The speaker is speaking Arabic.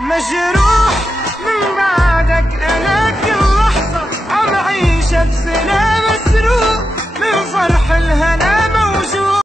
مجروح من بعدك أنا كل لحظه عم عيشها بسلام